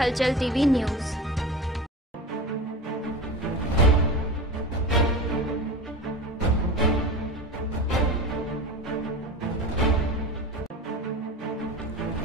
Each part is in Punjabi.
ਹਲਚਲ ਟੀਵੀ ਨਿਊਜ਼।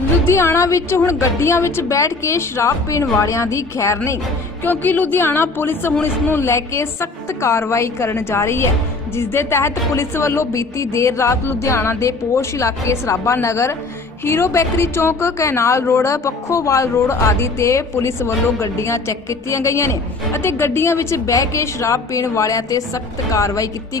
ਲੁਧਿਆਣਾ ਵਿੱਚ ਹੁਣ ਗੱਡੀਆਂ ਵਿੱਚ ਬੈਠ ਕੇ ਸ਼ਰਾਬ ਪੀਣ ਵਾਲਿਆਂ ਦੀ ਖੈਰ ਨਹੀਂ, ਕਿਉਂਕਿ ਲੁਧਿਆਣਾ ਪੁਲਿਸ ਹੁਣ ਇਸ ਨੂੰ ਲੈ ਕੇ ਸਖਤ ਕਾਰਵਾਈ ਕਰਨ ਜਾ ਰਹੀ ਹੈ, ਜਿਸ ਦੇ ਤਹਿਤ ਪੁਲਿਸ ਵੱਲੋਂ ਬੀਤੀ ਦੇਰ ਰਾਤ ਲੁਧਿਆਣਾ ਦੇ ਪੋਸ਼ ਇਲਾਕੇ ਸਰਾਭਾ ਨਗਰ ਹੀਰੋ ਬੇਕਰੀ ਚੌਂਕ, ਕੈਨਾਲ ਰੋਡ, ਪੱਖੋਵਾਲ ਰੋਡ ਆਦਿ ਤੇ ਪੁਲਿਸ ਵੱਲੋਂ ਗੱਡੀਆਂ ਚੈੱਕ ਕੀਤੀਆਂ ਗਈਆਂ ਨੇ ਅਤੇ ਗੱਡੀਆਂ ਵਿੱਚ ਬਹਿ ਕੇ ਸ਼ਰਾਬ ਪੀਣ ਵਾਲਿਆਂ ਤੇ ਸਖਤ ਕਾਰਵਾਈ ਕੀਤੀ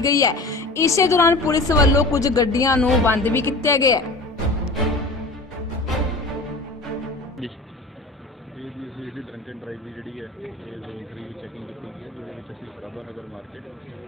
ਗਈ ਹੈ। ਇਸੇ ਦੌਰਾਨ ਪੁਲਿਸ ਵੱਲੋਂ ਕੁਝ ਗੱਡੀਆਂ ਨੂੰ ਬੰਦ ਵੀ ਕੀਤਾ ਗਿਆ ਹੈ। ਇਹ ਜੀ ਅਸੀਂ ਇਹਦੀ ਡਰੰਕ ਐਂਡ ਡਰਾਈਵ ਦੀ ਜਿਹੜੀ ਹੈ, ਇਹ ਜ਼ੋਨ 3 ਵਿੱਚ ਚੈਕਿੰਗ ਕੀਤੀ ਗਈ ਹੈ, ਜਿਹਦੇ ਵਿੱਚ ਅਸੀਂ ਸਰਾਭਾ ਨਗਰ ਮਾਰਕੀਟ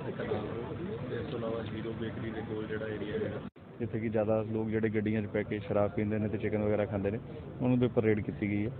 ਤੇ ਕਨਾਲ ਰੋਡ, ਤੇ ਇਸ ਤੋਂ ਇਲਾਵਾ ਹੀਰੋ ਬੇਕਰੀ ਦੇ ਕੋਲ ਜਿਹੜਾ ਏਰੀਆ ਹੈਗਾ। ਜਿੱਥੇ ਕਿ ਜ਼ਿਆਦਾ ਲੋਕ ਜਿਹੜੇ ਗੱਡੀਆਂ 'ਚ ਪੈ ਕੇ ਸ਼ਰਾਬ ਪੀਂਦੇ ਨੇ ਤੇ ਚਿਕਨ ਵਗੈਰਾ ਖਾਂਦੇ ਨੇ ਉਹਨਾਂ ਦੇ ਉੱਪਰ ਰੇਡ ਕੀਤੀ ਗਈ ਹੈ।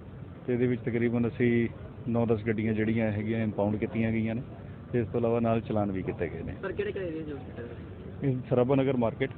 ਤੇ ਇਹਦੇ ਵਿੱਚ ਤਕਰੀਬਨ ਅਸੀਂ 9-10 ਗੱਡੀਆਂ ਜਿਹੜੀਆਂ ਹੈਗੀਆਂ ਇੰਪਾਊਂਡ ਕੀਤੀਆਂ ਗਈਆਂ ਨੇ ਤੇ ਇਸ ਤੋਂ ਇਲਾਵਾ ਨਾਲ ਚਲਾਨ ਵੀ ਕੀਤੇ ਗਏ ਨੇ। ਸਰ ਕਿਹੜੇ ਕਿਹੜੇ ਏਰੀਆ ਜੋ ਇਹ ਸਰਾਭਾ ਨਗਰ ਮਾਰਕੀਟ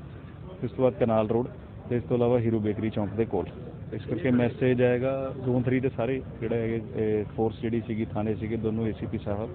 ਇਸ ਤੋਂ ਬਾਅਦ ਕਨਾਲ ਰੋਡ ਤੇ ਇਸ ਤੋਂ ਇਲਾਵਾ ਹੀਰੋ ਬੇਕਰੀ ਚੌਂਕ ਦੇ ਕੋਲ। ਇਸ ਕਰਕੇ ਮੈਸੇਜ ਆਏਗਾ ਜ਼ੋਨ 3 ਦੇ ਸਾਰੇ ਜਿਹੜਾ ਹੈਗੇ ਫੋਰਸ ਜਿਹੜੀ ਸੀਗੀ ਥਾਣੇ ਸੀਗੇ ਦੋਨੋਂ ਏਸੀਪੀ ਸਾਹਿਬ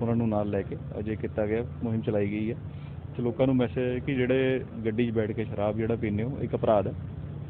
ਉਹਨਾਂ ਨੂੰ ਨਾਲ ਲੈ ਕੇ ਅਜੇ ਕੀਤਾ ਗਿਆ ਮੁਹਿੰਮ ਚਲਾਈ ਗਈ ਹੈ। ਤੇ ਲੋਕਾਂ ਨੂੰ ਮੈਸੇਜ ਹੈ ਕਿ ਜਿਹੜੇ ਗੱਡੀ 'ਚ ਬੈਠ ਕੇ ਸ਼ਰਾਬ ਜਿਹੜਾ ਪੀਂਦੇ ਹੋ ਇੱਕ ਅਪਰਾਧ ਹੈ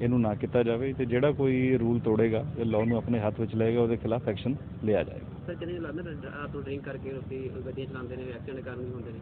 ਇਹਨੂੰ ਨਾ ਕੀਤਾ ਜਾਵੇ ਤੇ ਜਿਹੜਾ ਕੋਈ ਰੂਲ ਤੋੜੇਗਾ ਤੇ ਲਾਅ ਨੂੰ ਆਪਣੇ ਹੱਥ ਵਿੱਚ ਲਏਗਾ ਉਹਦੇ ਖਿਲਾਫ ਐਕਸ਼ਨ ਲਿਆ ਜਾਏਗਾ। ਸਰ ਕਿਹਨੇ ਲਾਉਂਦੇ ਨੇ ਆਪ ਤੋਂ ਡਰਿੰਕ ਕਰਕੇ ਰੋਟੀ ਗੱਡੀ ਚਲਾਉਂਦੇ ਨੇ ਐਕਸੀਡੈਂਟ ਕਾਰਨ ਵੀ ਹੁੰਦੇ ਨੇ।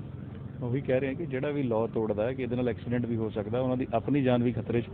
ਉਹੀ ਕਹਿ ਰਹੇ ਹਾਂ ਕਿ ਜਿਹੜਾ ਵੀ ਲਾਅ ਤੋੜਦਾ ਹੈ ਕਿ ਇਹਦੇ ਨਾਲ ਐਕਸੀਡੈਂਟ ਵੀ ਹੋ ਸਕਦਾ ਉਹਨਾਂ ਦੀ ਆਪਣੀ ਜਾਨ ਵੀ ਖਤਰੇ 'ਚ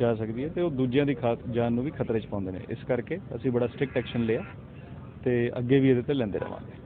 ਜਾ ਸਕਦੀ ਹੈ ਤੇ ਉਹ ਦੂਜਿਆਂ ਦੀ ਖਾ- ਜਾਨ ਨੂੰ ਵੀ ਖਤਰੇ 'ਚ ਪਾਉਂਦੇ ਨੇ। ਇਸ ਕਰਕੇ ਅਸੀਂ ਬੜਾ ਸਟ੍ਰਿਕਟ ਐਕਸ਼ਨ ਲਿਆ ਤੇ ਅੱਗੇ ਵੀ ਇਹਦੇ ਤੇ ਲੈਂਦੇ ਰਵਾਂਗੇ